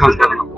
ਸੰਸਥਾ ਦਾ ਨਾਮ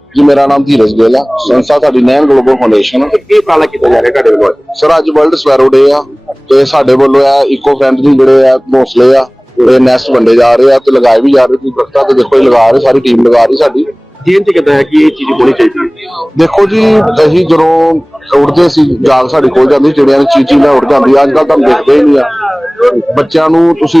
ਜੀ ਮੇਰਾ ਨਾਮ ਧੀਰਜ ਗਿੱਲ ਆ। ਸੰਸਥਾ ਸਾਡੀ ਨੈਨ ਗਲੋਬਲ ਫਾਊਂਡੇਸ਼ਨ ਤੇ ਕੀ ਉਪਰਾਲਾ ਕੀਤਾ ਜਾ ਰਿਹਾ ਤੁਹਾਡੇ ਵੱਲੋਂ ਅੱਜ? ਸਰ ਅੱਜ ਵਰਲਡ ਸਵੈਰੋ ਡੇ ਆ ਤੇ ਸਾਡੇ ਵੱਲੋਂ ਆ ਇਕੋ ਫ੍ਰੈਂਡਲੀ ਜਿਹੜੇ ਆ ਘੋਂਸਲੇ ਆ ਇਹ ਨੈਸਟ ਵੰਡੇ ਜਾ ਰਹੇ ਆ ਤੇ ਲਗਾਏ ਵੀ ਜਾ ਰਹੇ ਤੁਸੀਂ ਦਰਖਤਾਂ ਤੇ ਦੇਖੋ ਇਹ ਲਗਾ ਰਹੇ ਸਾਰੀ ਟੀਮ ਲਗਾ ਰਹੀ ਸਾਡੀ। ਜੀਨ ਚ ਕਿਦਾਂ ਹੈ? ਕਿ ਇਹ ਚੀਜ਼ ਹੋਣੀ ਚਾਹੀਦੀ? ਹੈ ਦੇਖੋ ਜੀ ਅਸੀਂ ਜਦੋਂ ਉੜਦੇ ਸੀ ਜਾਗ ਸਾਡੀ ਖੋਲ ਜਾਂਦੀ ਚਿੜੀਆਂ ਦੀ ਚੀਚੀ ਨਾਲ ਉੜ ਜਾਂਦੀ ਅੱਜ ਕੱਲ ਤੁਹਾਨੂੰ ਦੇਖਦੇ ਹੀ ਨਹੀਂ ਆ। ਬੱਚਿਆਂ ਨੂੰ ਤੁਸੀਂ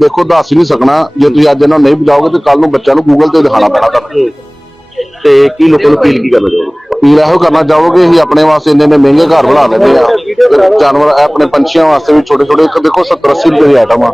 ਦੇਖੋ ਦੱਸ ਹੀ ਨਹੀਂ ਸਕਣਾ। ਜੇ ਤੁਸੀਂ ਅੱਜ ਇਹਨਾਂ ਨੂੰ ਨਹੀਂ ਬਚਾਓਗੇ ਤੇ ਕੱਲ ਨੂੰ ਬੱਚਿਆਂ ਨੂੰ ਗੂਗਲ ਤੇ ਦਿਖਾਣਾ ਪੈਣਾ ਤੁਹਾਨੂੰ। ਤੇ ਕੀ ਲੋਕਾਂ ਨੂੰ ਅਪੀਲ ਕੀ ਕਰਨਾ ਚਾਹੋਗੇ? ਅਪੀਲ ਇਹੋ ਕਰਨਾ ਚਾਹੋਗੇ, ਅਸੀਂ ਆਪਣੇ ਵਾਸਤੇ ਇੰਨੇ ਇੰਨੇ ਮਹਿੰਗੇ ਘਰ ਬਣਾ ਲੈਂਦੇ ਆ ਜਾਨਵਰ ਆਪਣੇ ਪੰਛੀਆਂ ਵਾਸਤੇ ਵੀ ਛੋਟੇ ਛੋਟੇ ਇੱਕ ਦੇਖੋ 70 80 ਰੁਪਏ ਦੀ ਆਈਟਮ ਆ।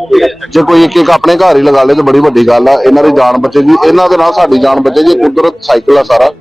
ਜੇ ਕੋਈ ਇੱਕ ਇੱਕ ਆਪਣੇ ਘਰ ਹੀ ਲਗਾ ਲੇ ਤੇ ਬੜੀ ਵੱਡੀ ਗੱਲ ਆ। ਇਹਨਾਂ ਦੀ ਜਾਨ ਬਚੇਗੀ। ਇਹਨਾਂ ਦੇ ਨਾਲ ਸਾਡੀ ਜਾਨ ਬਚੇਗੀ। ਇਹ ਕੁਦਰਤ ਸਾਈਕਲ ਆ ਸਾਰਾ।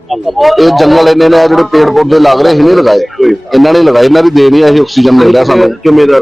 ਇਹ ਜੰਗਲ ਇੰਨੇ ਨੇ ਆ ਜਿਹੜੇ ਪੇੜ ਪੌਦੇ ਲੱਗ ਰਹੇ ਸੀ ਨਹੀਂ ਲਗਾਏ। ਇਹਨਾਂ ਨੇ ਲਗਾਏ ਇਹਨਾਂ ਦੀ ਦੇਣੀ ਆ ਇਹ ਆਕਸੀਜਨ ਮਿਲ ਰਿਹਾ ਸਾਨੂੰ। ਚਾਹੀਦਾ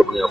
ਆਪਣੇ ਆਪ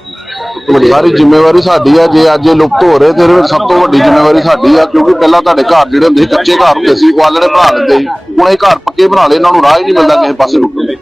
ਸਾਰੀ ਜ਼ਿੰਮੇਵਾਰੀ ਸਾਡੀ ਆ। ਜੇ ਅੱਜ ਇਹ ਲੁਪਤ ਹੋ ਰਹੇ ਤੇ ਸਭ ਤੋਂ ਵੱਡੀ ਜ਼ਿੰਮੇਵਾਰੀ ਸਾਡੀ ਆ ਕਿਉਂਕਿ ਪਹਿਲਾਂ ਤੁਹਾਡੇ ਘਰ ਜਿਹੜੇ ਹੁੰਦੇ ਸੀ ਕੱਚੇ ਘਰ ਹੁੰਦੇ ਸੀ ਉਹ ਆਲਣੇ ਬਣਾ ਲੈਂਦੇ ਸੀ। ਹੁਣ ਇਹ ਘਰ ਪੱਕੇ ਬਣਾ ਲਏ ਇਹਨਾਂ ਨੂੰ ਰਾਹ ਹੀ ਨਹੀਂ ਮਿਲਦਾ ਕਿਸੇ ਪਾਸੇ ਰੁਕਣ ਦੇ।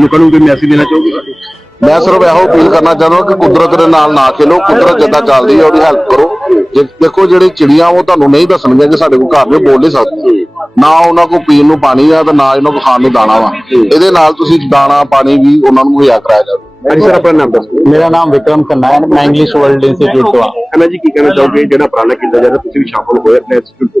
ਲੋਕਾਂ ਨੂੰ ਕੋਈ ਮੈਸੇਜ ਦੇਣਾ ਚਾਹੋਗੇ? ਮੈਂ ਸਿਰਫ ਇਹੋ ਅਪੀਲ ਕਰਨਾ ਚਾਹੁੰਦਾ ਕਿ ਕੁਦਰਤ ਦੇ ਨਾਲ ਨਾ ਖੇਲੋ ਕੁਦਰਤ ਜਿੱਦਾਂ ਚੱਲਦੀ ਹੈ ਉਹਦੀ ਹੈਲਪ ਕਰੋ। ਜੇ ਦੇਖੋ ਜਿਹੜੀ ਚਿੜੀਆਂ ਉਹ ਤੁਹਾਨੂੰ ਨਹੀਂ ਦੱਸਣਗੀਆਂ ਕਿ ਸਾਡੇ ਕੋਲ ਘਰ ਨੇ ਬੋਲ ਨਹੀਂ ਸਕਦੀ। ਨਾ ਉਹਨਾਂ ਕੋਲ ਪੀਣ ਨੂੰ ਪਾਣੀ ਆ ਤੇ ਨਾ ਇਹਨਾਂ ਕੋਲ ਖਾਣ ਨੂੰ ਦਾਣਾ ਵਾ। ਇਹਦੇ ਨਾਲ ਤੁਸੀਂ ਦਾਣਾ ਪਾਣੀ ਵੀ ਉਹਨਾਂ ਨੂੰ ਮੁਹੱਈਆ ਕਰਾਇਆ ਜਾਵੇ। ਹਾਂਜੀ ਸਰ ਆਪਣਾ ਨਾਮ ਦੱਸੋ। ਮੇਰਾ ਨਾਮ ਵਿਕਰਮ ਖੰਨਾ ਹੈ ਮੈਂ ਇੰਗਲਿਸ਼ ਵਰਲਡ ਇੰਸਟੀਚਿਊਟ ਤੋਂ ਹਾਂ। ਅਨਾ ਜੀ ਕੀ ਕਹਿਣਾ ਚਾਹੋਗੇ? ਜਿਹੜਾ ਉਪਰਾਲਾ ਕੀਤਾ ਜਾ ਰਿਹਾ ਤੁਸੀਂ ਵੀ ਸ਼ਾਮਲ ਹੋਏ ਆਪਣੇ ਇੰਸਟੀਚਿਊਟ ਤੋਂ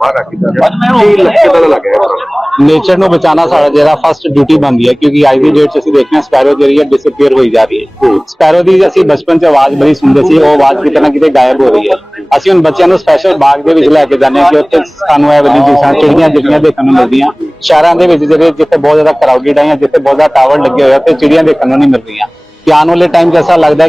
ਬਾਹਰ ਆ ਕੇ ਜਾ ਰਿਹਾ ਕੀ ਲੱਗੇ ਦਾ ਲੱਗਾ ਹੈ ਉਪਰਾਲਾ? ਨੇਚਰ ਨੂੰ ਬਚਾਉਣਾ ਸਾਡਾ ਜਿਹੜਾ ਫਸਟ ਡਿਊਟੀ ਬਣਦੀ ਹੈ ਕਿਉਂਕਿ ਅੱਜ ਦੀ ਡੇਟ 'ਚ ਅਸੀਂ ਦੇਖਦੇ ਹਾਂ ਸਪੈਰੋ ਜਿਹੜੀ ਹੈ ਡਿਸਅਪੀਅਰ ਹੋਈ ਜਾ ਰਹੀ ਹੈ। ਸਪੈਰੋ ਦੀ ਅਸੀਂ ਬਚਪਨ 'ਚ ਆਵਾਜ਼ ਬੜੀ ਸੁਣਦੇ ਸੀ ਉਹ ਆਵਾਜ਼ ਕਿਤੇ ਨਾ ਕਿਤੇ ਗਾਇਬ ਹੋ ਰਹੀ ਹੈ। ਅਸੀਂ ਹੁਣ ਬੱਚਿਆਂ ਨੂੰ ਸਪੈਸ਼ਲ ਬਾਗ ਦੇ ਵਿੱਚ ਲੈ ਕੇ ਜਾਂਦੇ ਹਾਂ ਕਿ ਉੱਥੇ ਸਾਨੂੰ ਇਹ ਵਾਲੀ ਚੀਜ਼ਾਂ ਚਿੜੀਆਂ ਜਿਹੜੀਆਂ ਦੇਖਣ ਨੂੰ ਮਿਲਦੀਆਂ। ਸ਼ਹਿਰਾਂ ਦੇ ਵਿੱਚ ਜਿਹੜੇ ਜਿੱਥੇ ਬਹੁਤ ਜ਼ਿਆਦਾ ਕਰਾਊਡਡ ਹੈ ਜਾਂ ਜਿੱਥੇ ਬਹੁਤ ਜ਼ਿਆਦਾ ਟਾਵਰ ਲੱਗੇ ਹੋਏ ਆ ਤੇ ਚਿੜੀਆਂ ਦੇਖਣ ਨੂੰ ਨਹੀਂ ਮਿਲ ਰਹੀਆਂ ਕਿ ਆਉਣ ਵਾਲੇ ਟਾਈਮ 'ਚ ਐਸਾ ਲੱਗਦਾ ਹੈ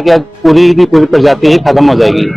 ਕਿ ਅੱਜ ਪੂਰੀ ਦੀ ਪੂਰੀ ਪ੍ਰਜਾਤੀ ਹੀ ਖਤਮ ਹੋ ਜਾਏਗੀ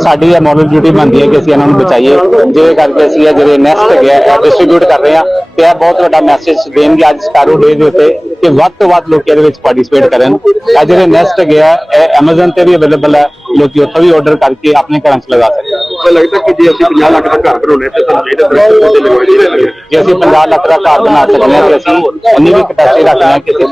ਸਾਡੀ ਇਹ ਮੋਰਲ ਡਿਊਟੀ ਬਣਦੀ ਹੈ ਕਿ ਅਸੀਂ ਇਹਨਾਂ ਨੂੰ ਬਚਾਈਏ ਜਿਹਦੇ ਕਰਕੇ ਅਸੀਂ ਇਹ ਜਿਹੜੇ ਨੈਸਟ ਹੈਗੇ ਆ ਡਿਸਟ੍ਰੀਬਿਊਟ ਕਰ ਰਹੇ ਹਾਂ ਤੇ ਇਹ ਬਹੁਤ ਵੱਡਾ ਮੈਸੇਜ ਦੇਣਗੇ ਅੱਜ ਸਪੈਰੋ ਡੇ ਦੇ ਉੱਤੇ ਕਿ ਵੱਧ ਤੋਂ ਵੱਧ ਲੋਕ ਇਹਦੇ ਵਿੱਚ ਪਾਰਟਿਸਿਪੇਟ ਕਰਨ ਇਹ ਜਿਹੜੇ ਨੈਸਟ ਹੈਗੇ ਆ ਇਹ Amazon ਤੇ ਵੀ ਅਵੇਲੇਬਲ ਹੈ ਲੋਕੀ ਉੱਥੋਂ ਵੀ ਆਰਡਰ ਕਰਕੇ ਆਪਣੇ ਘਰਾਂ 'ਚ ਲਗਾ ਸਕਦੇ ਆ ਮੈਨੂੰ ਲੱਗਦਾ ਕਿ ਜੇ ਅਸੀਂ 50 ਲੱਖ ਦਾ ਘਰ ਬਣਾਉਣਾ ਹੈ ਤੇ ਸਾਨੂੰ ਚਾਹੀਦਾ ਦਰਖਤ ਤੇ ਲਗਾਉਣੇ ਚਾਹੀਦੇ ਜੇ ਅਸੀਂ 50 ਲੱਖ ਦਾ ਘਰ ਬਣਾ ਸਕਦੇ ਹਾਂ ਤੇ ਅਸੀਂ ਉਨੀ ਵੀ ਕਪੈਸਿਟੀ ਰੱਖਦੇ ਹਾਂ ਕਿ ਅਸੀਂ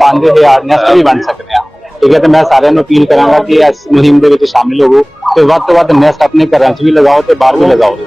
5000 ਨੈਸਟ ਵੀ ਬਣ ਸਕਦੇ ਹਾਂ ਠੀਕ ਹੈ, ਤੇ ਮੈਂ ਸਾਰਿਆਂ ਨੂੰ ਅਪੀਲ ਕਰਾਂਗਾ ਕਿ ਇਸ ਮੁਹਿੰਮ ਦੇ ਵਿੱਚ ਸ਼ਾਮਿਲ ਹੋਵੋ ਤੇ ਵੱਧ ਤੋਂ ਵੱਧ ਨੈਸਟ ਆਪਣੇ ਘਰਾਂ 'ਚ ਵੀ ਲਗਾਓ ਤੇ ਬਾਹਰ ਵੀ ਲਗਾਓ।